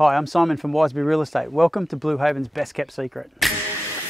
Hi, I'm Simon from Wiseby Real Estate. Welcome to Blue Haven's Best Kept Secret.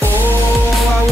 Oh,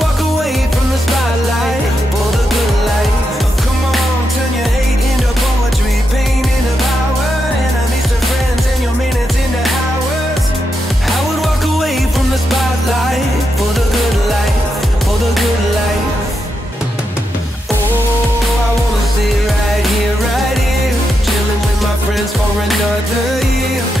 friends for another year.